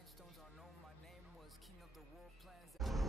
rhinestones are known. My name was king of the war plans.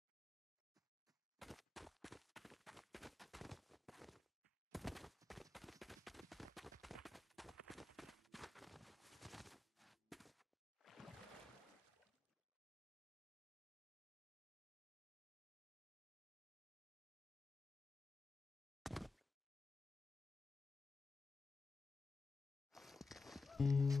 Know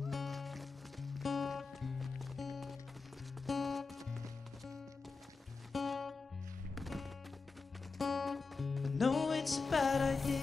it's a bad idea,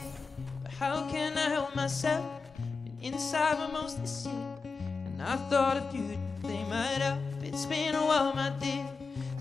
but how can I help myself? And inside I'm mostly sick, and I thought if you'd they might help. It's been a while, my dear.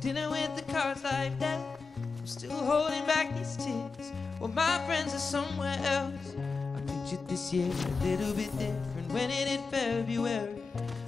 Dinner with the cards like that. I'm still holding back these tears. Well, my friends are somewhere else. I pictured this year a little bit different when it hit February.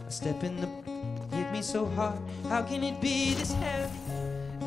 I step in the hit me so hard. How can it be this heavy?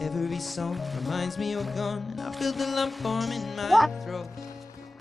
Every song reminds me you're gone, and I feel the lump form in my throat.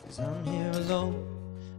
Cause I'm here alone,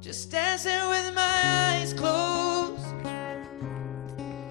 just dancing with my eyes closed.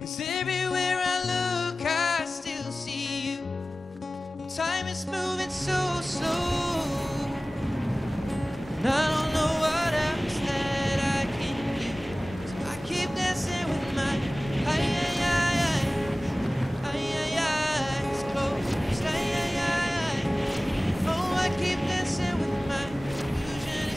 Cause everywhere I look, I still see you. Time is moving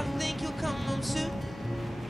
I think you'll come home soon.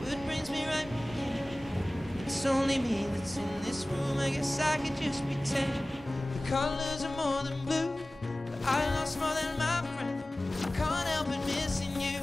It brings me right back. It's only me that's in this room. I guess I could just pretend. The colors are more than blue. But I lost more than my friend. I can't help but missing you.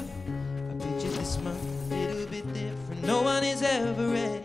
I pictured this month a little bit different. No one is ever ready.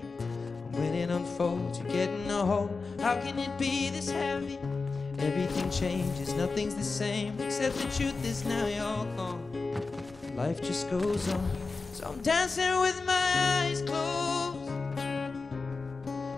When it unfolds, you're getting a hole. How can it be this heavy? Everything changes, nothing's the same. Except the truth is now you're gone. Life just goes on. So I'm dancing with my eyes closed.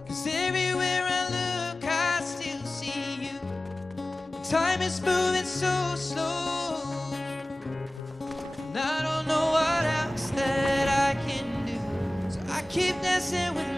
Cause everywhere I look, I still see you. Time is moving so slow. And I don't know what else that I can do. So I keep dancing with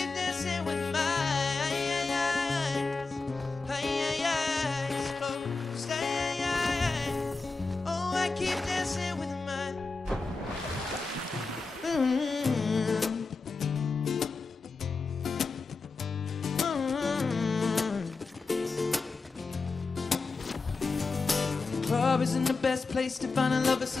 best place to find a lover, so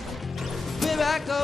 where I go.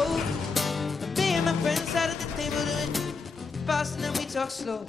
Me and my friends sat at the table doing fast and then we talk slow.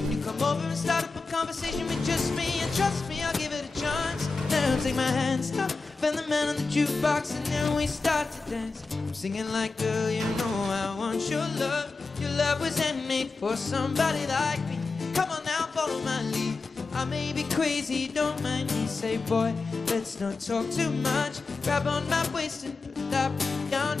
You come over and start up a conversation with just me, and trust me, I'll give it a chance. Now take my hand, stop, find the man on the jukebox, and then we start to dance. I'm singing like, girl, you know I want your love. Your love was handmade for somebody like me. Come on now, follow my lead. I may be crazy, don't mind me. Say, boy, let's not talk too much. Grab on my waist and put that on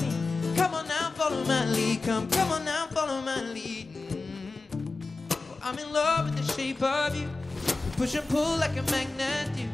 me. Come on now, follow my lead. Come, come on now, follow my lead. Mm. I'm in love with the shape of you. push and pull like a magnet do.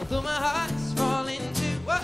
Although my heart is falling too. What?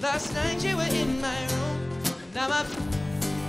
Last night you were in my room. Now I'm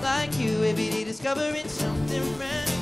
like you every day discovering something brand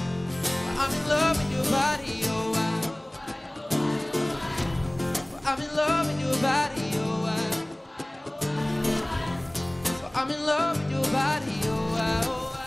I'm in love with your body, oh wow. I'm in love with your body, oh wow. I'm in love with your body, oh wow.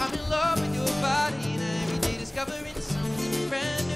I'm in love with your body, and every day discovering something brand new.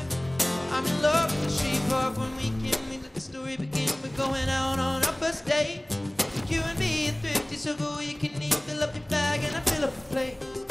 I'm in love with the shape of when we can we let the story begin. We're going out on our first date. You and me are thrifty, so go you can eat, fill up your bag, and I fill up the plate.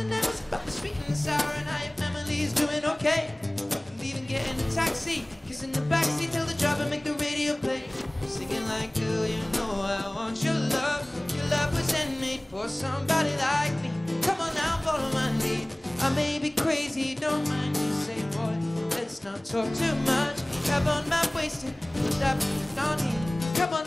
And hours about the sweet and sour, and how your family's doing okay. And even getting a taxi, kiss in the backseat, tell the driver make the radio play. Singing like, girl, you know I want your love. Your love was handmade for somebody like me. Come on now, follow my lead. I may be crazy, don't mind me. Say, boy, let's not talk too much. Grab on my waist and put that on me. Come on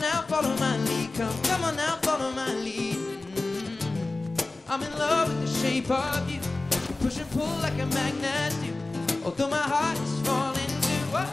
now, follow my lead. Come, come on now, follow my lead. I'm in love with the shape of you. Push and pull like a magnet do. Although my heart is falling too. I'm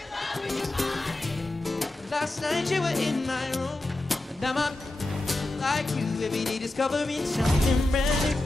in love with your body. Last night you were in my room, and I'm like you every day discovering something brand new.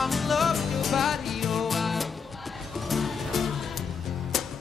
I'm in love with your body, oh.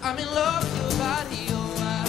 I'm in love with your body, oh wow.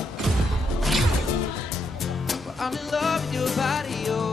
I'm in love with your body, oh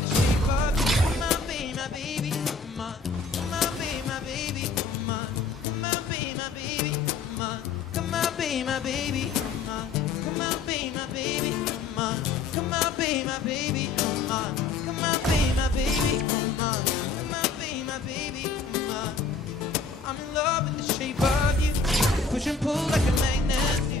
Push and pull like a magnet do.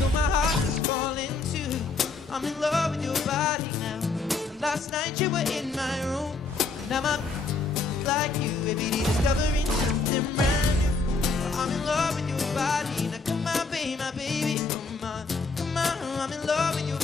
Though my heart is falling too. I'm in love with your body now. And last night you were in my room. Now I'm like you, every day discovering something brand new. I'm in love with your body. Now come on, be my baby. Come on, come on, I'm in love with your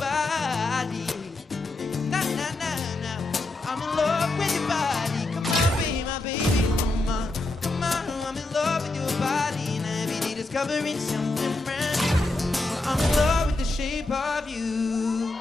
discovering something brand new. I'm in love with the shape of you.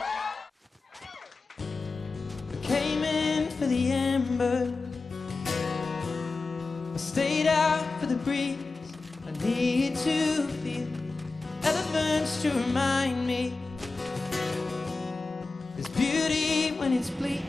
I came in for the amber. I stayed out for the breeze. I need to feel elements to remind me. There's beauty when it's bleak.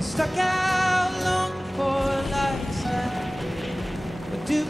Stuck out long before lights out. But do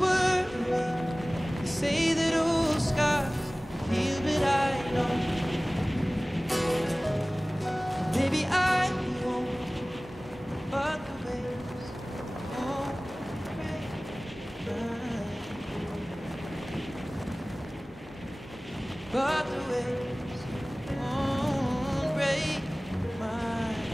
world.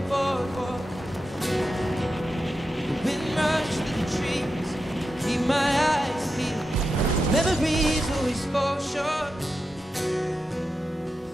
The. The wind rush through the trees. Keep my eyes peeled. Memories always fall short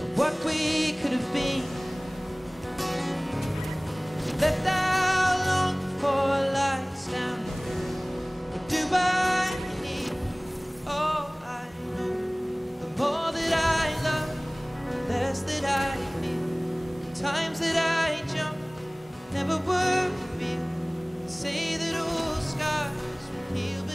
of what we could have been. Left out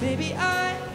Maybe I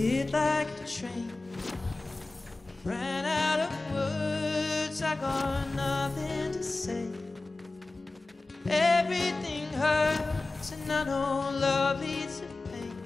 Hit like a train. Ran out of words, I got nothing to say. Everything hurts, and I know love leads to pain.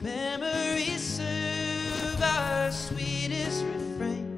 Memories serve our sweetest refrain.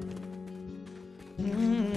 Mm,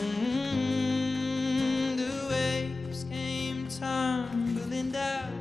the waves came tumbling down.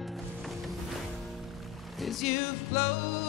As you float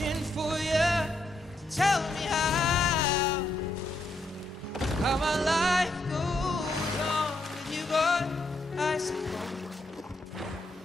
reaching for you tell me how, how my life goes on with you, boy. I suppose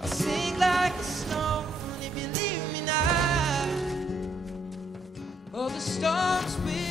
I'll sink like a stone if you leave me now. Oh, the storms will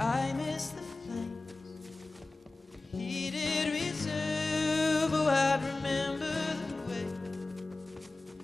I miss the flames? Heated reserve, oh, I'd remember the way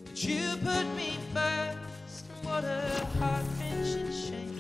that you put me first. And what a heart wrenching shame.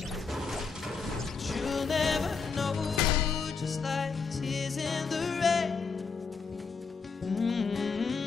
But you'll never know, just like tears in the rain. Mm,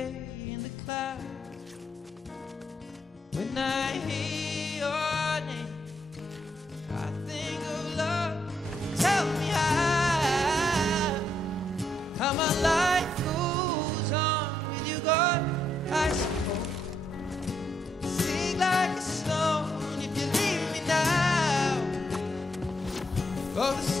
Oh,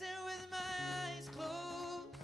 dancing with my eyes closed.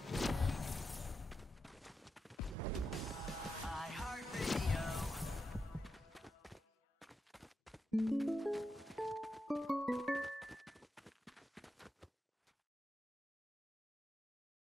iHeartRadio.